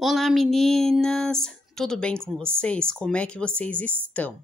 Olá meninas, tudo bem com vocês? Como é que vocês estão?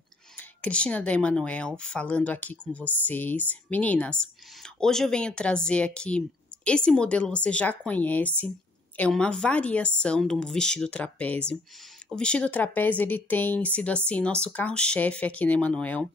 Cristina da Emanuel falando aqui com vocês. Meninas, hoje eu venho trazer aqui esse modelo você já conhece, é uma variação do vestido trapézio. O vestido trapézio ele tem sido assim nosso carro-chefe aqui na Emanuel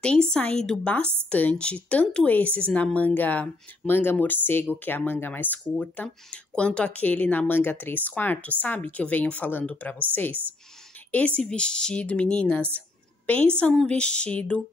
tem saído bastante, tanto esses na manga manga morcego, que é a manga mais curta, quanto aquele na manga 3 quartos, sabe? Que eu venho falando para vocês. Esse vestido, meninas, pensa num vestido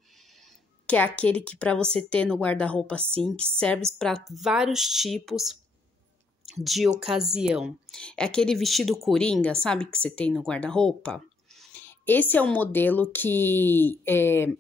que é aquele que para você ter no guarda-roupa assim, que serve para vários tipos de ocasião. É aquele vestido coringa, sabe, que você tem no guarda-roupa? Esse é um modelo que é,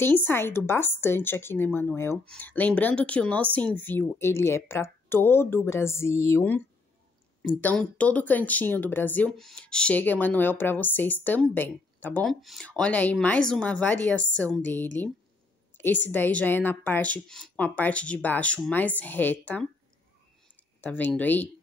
tem saído bastante aqui no Emanuel. Lembrando que o nosso envio ele é para todo o Brasil. Então, todo cantinho do Brasil chega Emanuel para vocês também, tá bom? Olha aí mais uma variação dele. Esse daí já é na parte com a parte de baixo mais reta. Tá vendo aí?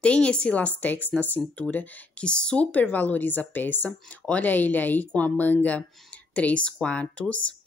Tem esse lastex na cintura que super valoriza a peça. Olha ele aí com a manga 3 quartos.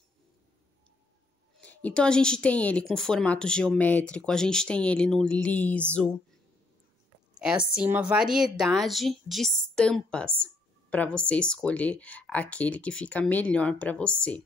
Então, a gente tem ele com formato geométrico, a gente tem ele no liso. É assim, uma variedade de estampas para você escolher aquele que fica melhor para você.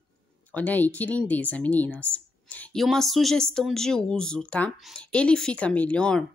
Olha aí, que lindeza, meninas. E uma sugestão de uso, tá? Ele fica melhor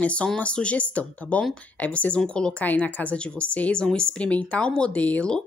é só uma sugestão, tá bom? Aí vocês vão colocar aí na casa de vocês, vão experimentar o modelo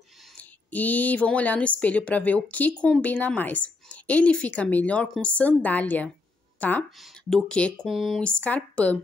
e vão olhar no espelho para ver o que combina mais. Ele fica melhor com sandália, tá? Do que com escarpã.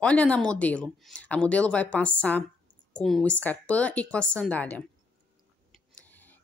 Olha na modelo. A modelo vai passar com o escarpã e com a sandália.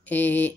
É,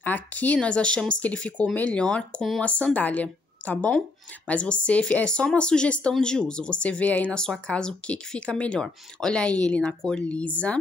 aqui nós achamos que ele ficou melhor com a sandália, tá bom? Mas você é só uma sugestão de uso. Você vê aí na sua casa o que, que fica melhor. Olha aí ele na cor lisa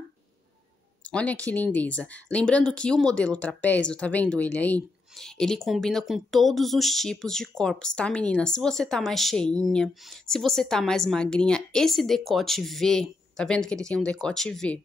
Olha que lindeza. Lembrando que o modelo trapézio, tá vendo ele aí? Ele combina com todos os tipos de corpos, tá, menina? Se você tá mais cheinha, se você tá mais magrinha, esse decote V, tá vendo que ele tem um decote V?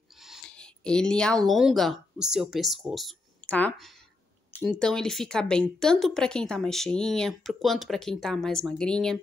Ele alonga o seu pescoço, tá? Então ele fica bem tanto para quem tá mais cheinha, quanto para quem tá mais magrinha.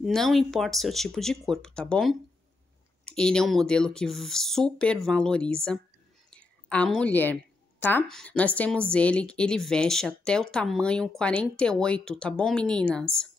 Não importa o seu tipo de corpo, tá bom? Ele é um modelo que super valoriza a mulher, tá? Nós temos ele, ele veste até o tamanho 48, tá bom, meninas?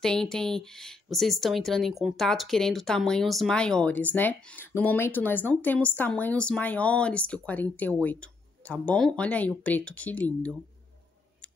Tentem, vocês estão entrando em contato querendo tamanhos maiores, né? No momento nós não temos tamanhos maiores que o 48, tá bom? Olha aí o preto, que lindo.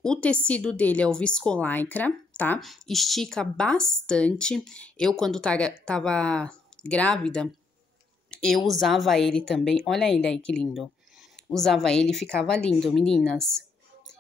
O tecido dele é o viscolaicra, tá? Estica bastante. Eu, quando tava grávida, eu usava ele também. Olha ele aí que lindo. Usava ele e ficava lindo, meninas.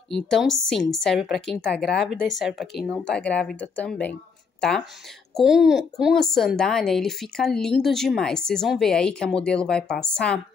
Então, sim, serve para quem tá grávida e serve para quem não tá grávida também, tá? Com, com a sandália, ele fica lindo demais. Vocês vão ver aí que a modelo vai passar.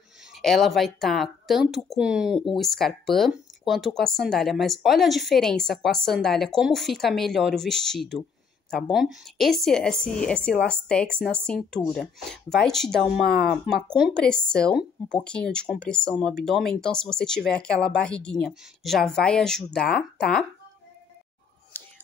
Ela vai estar tá tanto com o escarpã quanto com a sandália. Mas olha a diferença com a sandália, como fica melhor o vestido tá bom? Esse, esse, esse lastex na cintura vai te dar uma, uma compressão, um pouquinho de compressão no abdômen, então se você tiver aquela barriguinha, já vai ajudar, tá?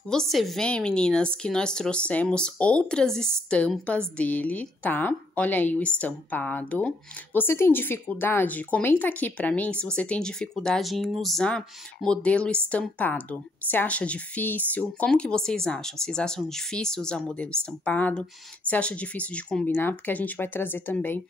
Você vê, meninas, que nós trouxemos outras estampas dele, tá? Olha aí o estampado. Você tem dificuldade? Comenta aqui para mim se você tem dificuldade em usar modelo estampado. Você acha difícil? Como que vocês acham? Vocês acham difícil usar modelo estampado? Você acha difícil de combinar? Porque a gente vai trazer também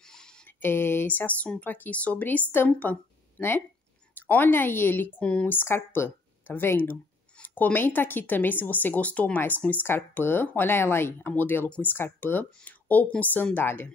é, esse assunto aqui sobre estampa, né? Olha aí ele com escarpã, tá vendo? Comenta aqui também se você gostou mais com escarpã. Olha ela aí, a modelo com escarpã ou com sandália.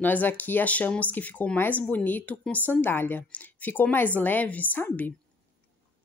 Nós aqui achamos que ficou mais bonito com sandália. Ficou mais leve, sabe?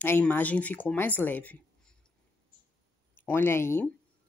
A imagem ficou mais leve. Olha aí.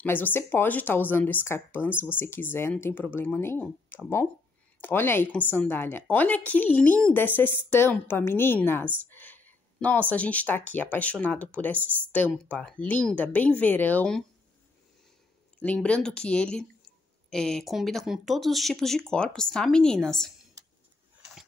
Mas você pode estar tá usando escarpã se você quiser, não tem problema nenhum, tá bom? Olha aí com sandália. Olha que linda essa estampa, meninas. Nossa, a gente está aqui apaixonado por essa estampa linda, bem verão. Lembrando que ele é, combina com todos os tipos de corpos, tá, meninas?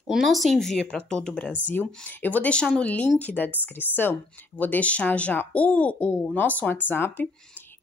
O nosso envio para todo o Brasil. Eu vou deixar no link da descrição, vou deixar já o, o nosso WhatsApp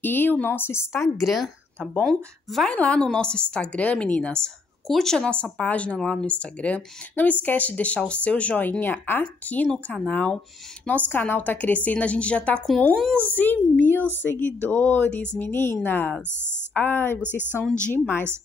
e o nosso Instagram, tá bom? Vai lá no nosso Instagram, meninas. Curte a nossa página lá no Instagram. Não esquece de deixar o seu joinha aqui no canal. Nosso canal tá crescendo, a gente já tá com 11 mil seguidores, meninas. Ai, vocês são demais.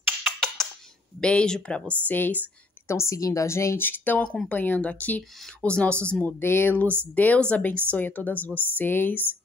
Beijo para vocês estão seguindo a gente, que estão acompanhando aqui os nossos modelos. Deus abençoe a todas vocês,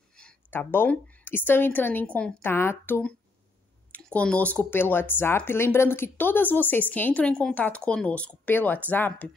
tá bom? Estão entrando em contato conosco pelo WhatsApp. Lembrando que todas vocês que entram em contato conosco pelo WhatsApp,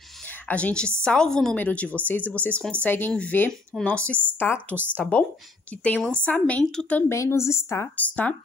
a gente salva o número de vocês e vocês conseguem ver o nosso status, tá bom? Que tem lançamento também nos status, tá?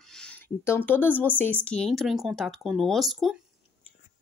Então, todas vocês que entram em contato conosco,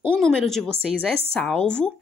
o número de vocês é salvo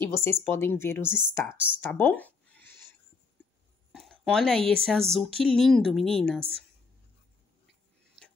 e vocês podem ver os status, tá bom? Olha aí esse azul, que lindo, meninas.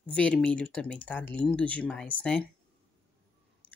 Vermelho também tá lindo demais, né?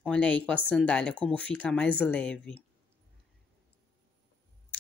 Olha aí com a sandália como fica mais leve.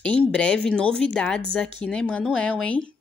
Em breve, novidades aqui na Emanuel, hein?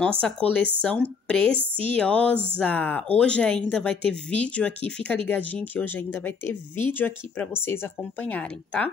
nossa coleção preciosa. Hoje ainda vai ter vídeo aqui, fica ligadinho que hoje ainda vai ter vídeo aqui para vocês acompanharem, tá?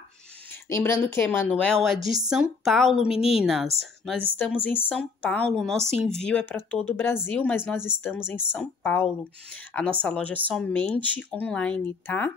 Lembrando que a Emanuel é de São Paulo, meninas. Nós estamos em São Paulo, nosso envio é para todo o Brasil, mas nós estamos em São Paulo. A nossa loja é somente online, tá?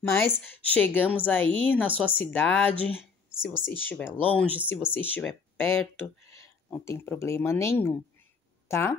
Mas chegamos aí na sua cidade, se você estiver longe, se você estiver perto, não tem problema nenhum, tá?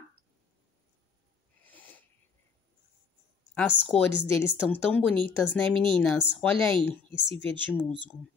As cores deles estão tão bonitas, né, meninas? Olha aí esse verde musgo.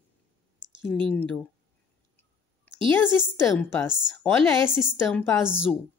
Que lindo. E as estampas? Olha essa estampa azul.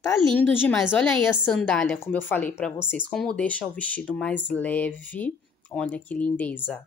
Tá lindo demais. Olha aí a sandália, como eu falei para vocês, como deixa o vestido mais leve. Olha que lindeza.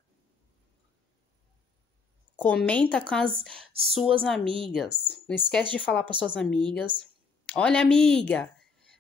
Comenta com as suas amigas. Não esquece de falar para suas amigas. Olha, amiga,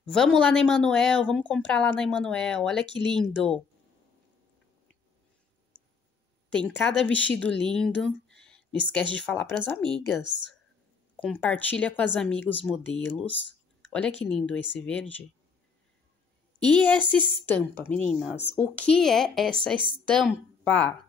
vamos lá na Emanuel, vamos comprar lá na Emanuel. Olha que lindo. Tem cada vestido lindo. Não esquece de falar para as amigas. Compartilha com as amigas modelos. Olha que lindo esse verde. E essa estampa, meninas? O que é essa estampa?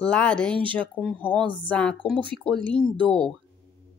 laranja com rosa. Como ficou lindo!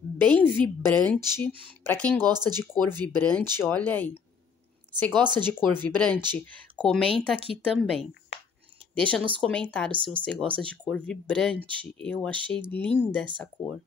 Bem vibrante. Para quem gosta de cor vibrante, olha aí. Você gosta de cor vibrante? Comenta aqui também. Deixa nos comentários se você gosta de cor vibrante. Eu achei linda essa cor.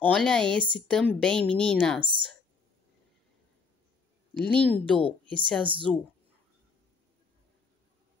Olha esse também, meninas. Lindo esse azul.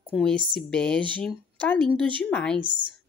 Com esse bege. Tá lindo demais.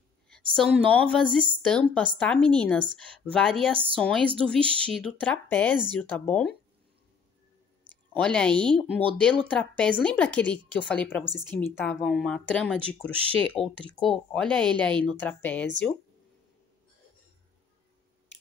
São novas estampas, tá, meninas? Variações do vestido trapézio, tá bom? Olha aí, modelo trapézio. Lembra aquele que eu falei para vocês que imitava uma trama de crochê ou tricô? Olha ele aí no trapézio.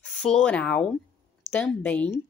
Floral também.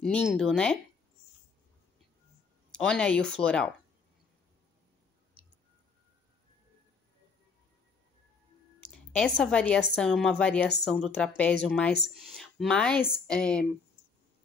Lindo, né? Olha aí o floral. Essa variação é uma variação do trapézio mais, mais é,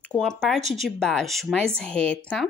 com a parte de baixo mais reta,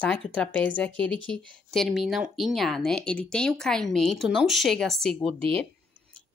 tá? Que o trapézio é aquele que termina em A, né? Ele tem o caimento, não chega a ser godê,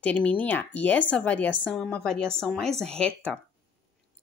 termina em A. E essa variação é uma variação mais reta,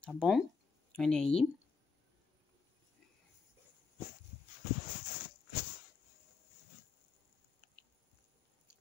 tá bom? Olha aí.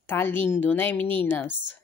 Tá lindo, né, meninas?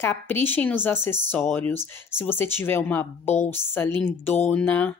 Caprichem nos acessórios. Se você tiver uma bolsa lindona,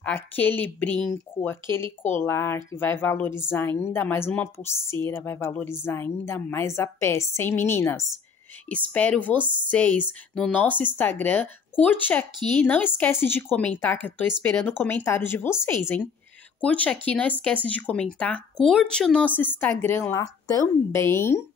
aquele brinco, aquele colar que vai valorizar ainda mais uma pulseira, vai valorizar ainda mais a peça, hein, meninas? Espero vocês no nosso Instagram. Curte aqui, não esquece de comentar que eu tô esperando o comentário de vocês, hein? Curte aqui, não esquece de comentar. Curte o nosso Instagram lá também.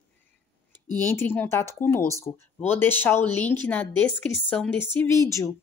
E entre em contato conosco. Vou deixar o link na descrição desse vídeo.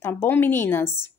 Tá bom, meninas?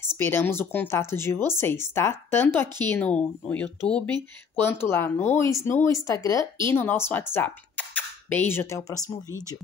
Esperamos o contato de vocês, tá? Tanto aqui no, no YouTube, quanto lá no, no Instagram e no nosso WhatsApp. Beijo, até o próximo vídeo.